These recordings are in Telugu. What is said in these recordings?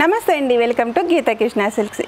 నమస్తే అండి welcome to Geetha Krishna silks.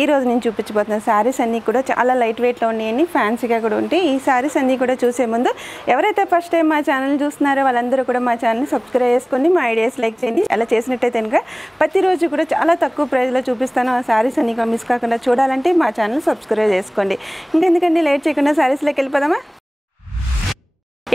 ఈ రోజు నేను చూపించబోతున్న శారీస్ అన్నీ కూడా చాలా లైట్ వెయిట్లో ఉన్నాయని ఫ్యాన్సీగా కూడా ఉంటాయి. ఈ శారీస్ అన్నీ కూడా చూసే ముందు ఎవరైతే ఫస్ట్ టైం మా ఛానల్ చూస్తున్నారో వాళ్ళందరూ కూడా మా ఛానల్ సబ్స్క్రైబ్ చేసుకొని మా ఐడియాస్ లైక్ చేయండి. అలా చేసినట్టయితే కనుక ప్రతిరోజు కూడా చాలా తక్కువ ప్రైజ్లో చూపిస్తాను ఆ శారీస్ అన్నీ కూడా మిస్ కాకుండా చూడాలంటే మా ఛానల్ సబ్స్క్రైబ్ చేసుకోండి. ఇంకెందుకండి లేట్ చేయకుండా శారీస్లోకి వెళ్ళిపోదామా?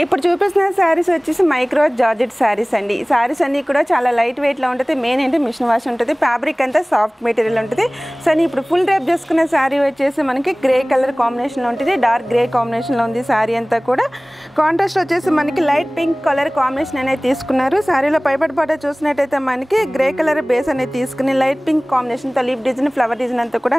ఇప్పుడు చూపిస్తున్న శారీస్ వచ్చేసి మైక్రో జార్జెట్ శారీస్ అండి. ఈ శారీస్ అన్నీ కూడా చాలా లైట్ వెయిట్లో ఉంటుంది. మెయిన్ ఏంటి? మిషన్ వాష్ ఉంటుంది. ఫ్యాబ్రిక్ అంతా సాఫ్ట్ మెటీరియల్ ఉంటుంది. సో ఇప్పుడు ఫుల్ డ్రెప్ చేసుకున్న శారీ వచ్చేసి మనకి గ్రే కలర్ కాంబినేషన్లో ఉంటుంది. డార్క్ గ్రే కాంబినేషన్లో ఉంది శారీ అంతా కూడా. కాంట్రాస్ట్ వచ్చేసి మనకి లైట్ పింక్ కలర్ కాంబినేషన్ అనేది తీసుకున్నారు. శారీలో పైపడి పాట చూసినట్టయితే మనకి గ్రే కలర్ బేస్ అనేది తీసుకుని లైట్ పింక్ కాంబినేషన్తో లీఫ్ డిజైన్ ఫ్లవర్ డిజైన్ అంతా కూడా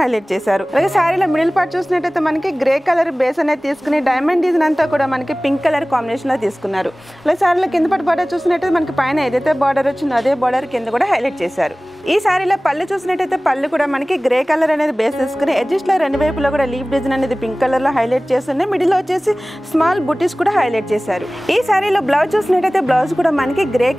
హైలైట్ చేశారు. అలాగే శారీలో మిడిల్ పార్ట్ చూసినట్టయితే మనకి గ్రే కలర్ బేస్ అనేది తీసుకుని డైమండ్ డిజైన్ అంతా కూడా మనకి పింక్ కలర్ కాంబినేషన్లో తీసుకున్నారు. అలాగే శారీలో కింద పట్టు బార్డర్ చూసినట్టయితే మనకి పైన ఏదైతే బార్డర్ వచ్చిందో అదే బార్డర్ కింద కూడా హైలైట్ చేశారు. ఈ శారీలో పళ్ళు చూసినట్టయితే పళ్ళు కూడా మనకి గ్రే కలర్ అనేది బేస్ తీసుకుని ఎడ్జస్ట్లో రెండు వైపులో కూడా లీఫ్ డిజైన్ అనేది పింక్ కలర్లో హైలైట్ చేస్తుంది. మిడిల్లో వచ్చేసి స్మాల్ బుటీస్ కూడా హైలైట్ చేశారు. ఈ శారీలో బ్లౌజ్ చూసినట్టయితే బ్లౌజ్ కూడా మనకి గ్రే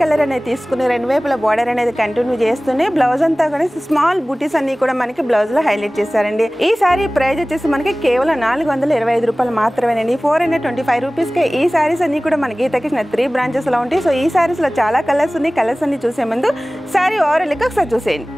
కలర్ అనేది తీసుకుని రెండు వైపుల బార్డర్ అనేది కంటిన్యూ చేస్తుంది బ్లౌజ్ అంతా కూడా స్మాల్ బుటీస్ అన్ని కూడా మనకి బ్లౌజ్లో హైలైట్ చేశారండి. ఈ శారీ ప్రైస్ వచ్చేసి మనకి కేవలం నాలుగు వందల ఇరవై ఐదు రూపాయలు మాత్రమేనండి. ఫోర్ హండ్రెడ్ ట్వంటీ ఫైవ్ రూపీస్కి ఈ శారీస్ అన్ని కూడా మనకి గీతకి త్రీ బ్రాంచెస్లో ఉంటాయి. సో ఈ శారీస్లో చాలా కలర్స్ ఉన్నాయి. కలర్స్ అన్ని చూసే ముందు శారీ ఓవరాల్ ఒకసారి చూసేయండి.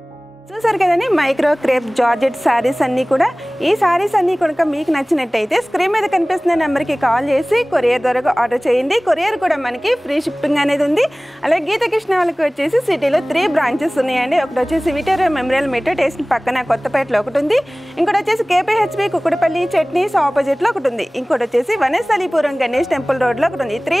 చూసారు కదండి మైక్రో క్రేప్ జార్జెట్ శారీస్ అన్నీ కూడా. ఈ శారీస్ అన్నీ కనుక మీకు నచ్చినట్టయితే స్క్రీన్ మీద కనిపిస్తున్న నెంబర్కి కాల్ చేసి కొరియర్ ద్వారా ఆర్డర్ చేయండి. కొరియర్ కూడా మనకి ఫ్రీ షిప్పింగ్ అనేది ఉంది. అలాగే గీత కృష్ణ వాళ్ళకి వచ్చేసి సిటీలో త్రీ బ్రాంచెస్ ఉన్నాయండి. ఒకటి వచ్చేసి విటోరియా మెమోరియల్ మెట్రో స్టేషన్ పక్కన కొత్తపేటలో ఒకటి ఉంది. ఇంకోటి వచ్చేసి కేపీహెచ్బి కుక్కడపల్లి చట్నీస్ ఆపోజిట్లో ఒకటి ఉంది. ఇంకోటి వచ్చేసి వనస్థలీపురం గణేష్ టెంపుల్ రోడ్లో ఒకటి ఉంది. త్రీ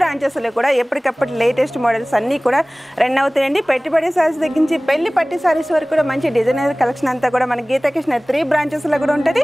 బ్రాంచెస్లో కూడా ఎప్పటికప్పుడు లేటెస్ట్ మోడల్స్ అన్నీ కూడా రన్ అవుతాయండి. పెట్టుబడి సారీస్ తగ్గించి పెళ్ళి పట్టి సారీస్ వరకు కూడా మంచి డిజైనర్ కలెక్షన్ అంతా కూడా మన గీతాకృష్ణ త్రీ బ్రాంచెస్లో కూడా ఉంటుంది.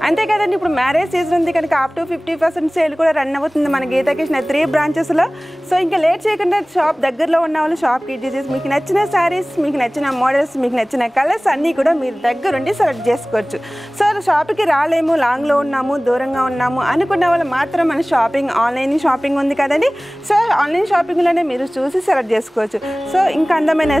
అంతే కదండి ఇప్పుడు మ్యారేజ్ సీజన్ ఉంది కనుక up to fifty percent sale కూడా రన్ అవుతుంది మన గీతకృష్ణ త్రీ బ్రాంచెస్లో సో ఇంకా లేట్ చేయకుండా షాప్ దగ్గరలో ఉన్న వాళ్ళు షాప్కి డిజైన్స్ మీకు నచ్చిన శారీస్ మీకు నచ్చిన మోడల్స్ మీకు నచ్చిన కలర్స్ అన్నీ కూడా మీరు దగ్గరుండి సెలెక్ట్ చేసుకోవచ్చు. సో షాప్కి రాలేము లాంగ్లో ఉన్నాము దూరంగా ఉన్నాము అనుకున్న వాళ్ళు మాత్రం మన షాపింగ్ ఆన్లైన్ షాపింగ్ ఉంది కదండి. సో ఆన్లైన్ షాపింగ్లోనే మీరు చూసి సెలెక్ట్ చేసుకోవచ్చు. సో ఇంకా అందమైన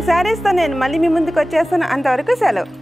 శారీస్తో నేను మళ్ళీ మీ ముందుకు వచ్చేస్తాను. అంతవరకు సెలవు.